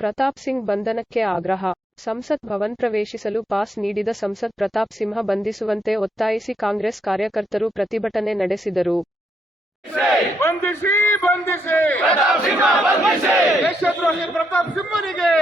ಪ್ರತಾಪ್ ಸಿಂಗ್ ಬಂಧನಕ್ಕೆ ಆಗ್ರಹ. ಸಂಸತ್ ಭವನ್ ಪ್ರವೇಶಿಸಲು ಪಾಸ್ ನೀಡಿದ ಸಂಸದ್ ಪ್ರತಾಪ್ ಸಿಂಹ ಬಂಧಿಸುವಂತೆ ಒತ್ತಾಯಿಸಿ ಕಾಂಗ್ರೆಸ್ ಕಾರ್ಯಕರ್ತರು ಪ್ರತಿಭಟನೆ ನಡೆಸಿದರು. ಬಂಧಿಸಿ ಬಂಧಿಸಿ. ದೇಶದ್ರೋಹಿ ಪ್ರತಾಪ್ ಸಿಂಹನಿಗೆ.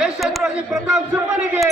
ದೇಶದ್ರೋಹಿ ಪ್ರತಾಪ್ ಸಿಂಹನಿಗೆ.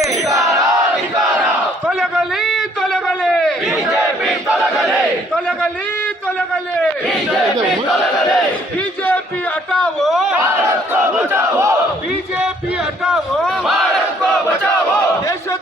ತೊಲಗಲಿ ತೊಲಗಲಿ. ತೊಲಗಲಿ. ತೊಲಗಲಿ ಬಿಜೆಪಿ ಹಟಾವೋ ಬಿಜೆಪಿ ಹಟಾವೋ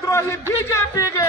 ದೇಶದ್ರೋಹಿ ಬಿಜೆಪಿಗೆ.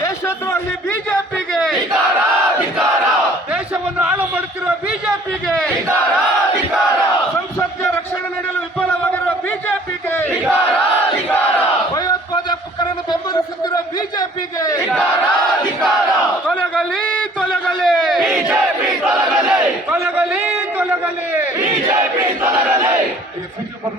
ದೇಶದ್ರೋಹಿ ಬಿಜೆಪಿಗೆ. ದೇಶವನ್ನು ಹಾಳು ಮಾಡುತ್ತಿರುವ ಬಿಜೆಪಿಗೆ. ಸಂಸತ್ಗೆ ರಕ್ಷಣೆ ನೀಡಲು ವಿಫಲವಾಗಿರುವ ಬಿಜೆಪಿಗೆ. ಭಯೋತ್ಪಾದಕರನ್ನು ಬೆಂಬಲಿಸುತ್ತಿರುವ ಬಿಜೆಪಿಗೆ. ತೊಲಗಲಿ ತೊಲಗಲಿ. ತೊಲಗಲಿ ತೊಲಗಲಿ. ಬಿಜೆಪಿ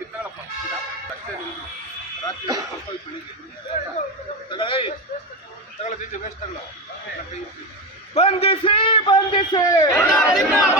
ಇದ್ದಾಳಪ್ಪ. ಅಷ್ಟೇ ನಿಮ್ದು. ಬಂದಿಸಿ ಹೋಗಿ ಬೆಳಿಗ್ಗೆ ಬಂದಿಸಿ ತಿಂದು ಬಂದಿಸಿ ತಗೊಳ್ಳ ಬಂಧಿಸಿ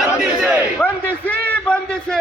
ಬಂಧಿಸಿ. ಬಂಧಿಸಿ.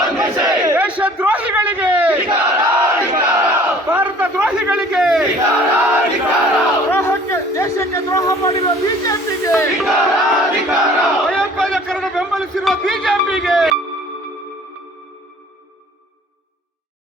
ಬಂಧಿಸಿ ದೇಶ ದ್ರೋಹಿಗಳಿಗೆ ಭಾರತ ದ್ರೋಹಿಗಳಿಗೆ ದ್ರೋಹಕ್ಕೆ ದೇಶಕ್ಕೆ ದ್ರೋಹ ಮಾಡಿರುವ ಬಿಜೆಪಿಗೆ